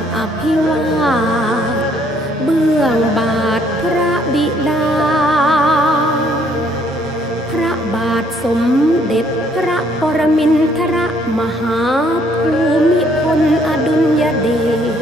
บอภิวาเบื้องบาทพระบิดา พระบาทสมเด็จพระปรมินทรมหาภูมิพลอดุลยเด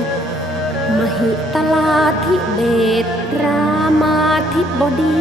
ชมหิตลาธิเบตรามาธิบดี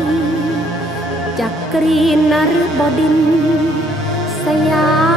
จักรีนรบดิน สยาม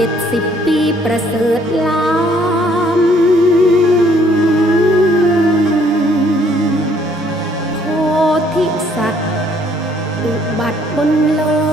เจ็ดสิบปีประเสริฐล้ำโพธิสัตว์อุบัติบนโลก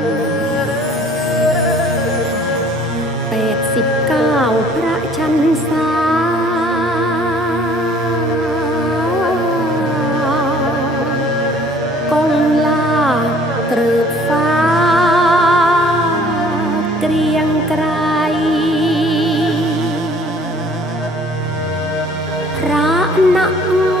นะโม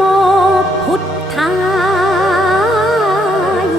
พุทธา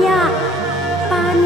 ยะปัญ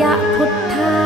จะพุทธา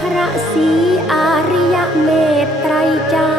พระศรีอาริยเมตไตรเจ้า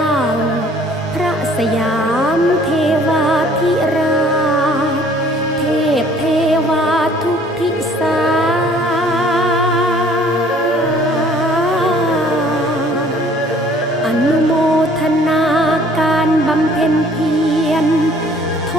พระสยาม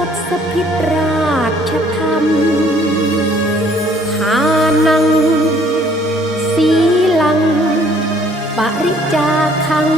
ทศพิตราชธรรมทานัง สีลัง ปริจาคัง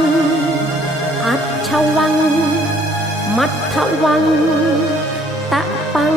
อัจฉวัง มัทวัง ตะปัง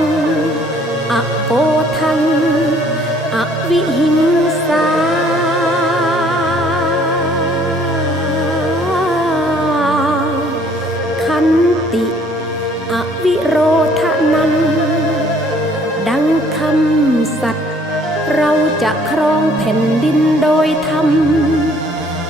เราจะครองแผ่นดินโดยธรรม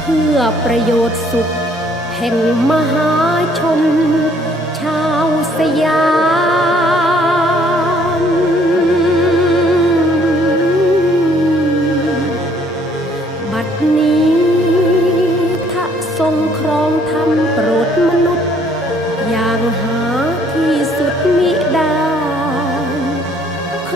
เพื่อประโยชน์สุข แห่งมหาชน ชาวสยาม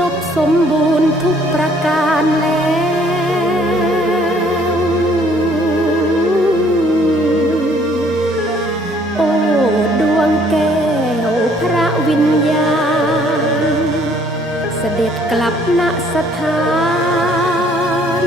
รบสมบูรณ์ทุกประการแล้ว โอ้ดวงแก้วพระวิญญาณ เสด็จกลับณสถาน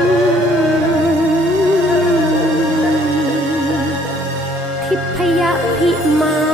ทิพยพิมาน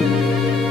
Música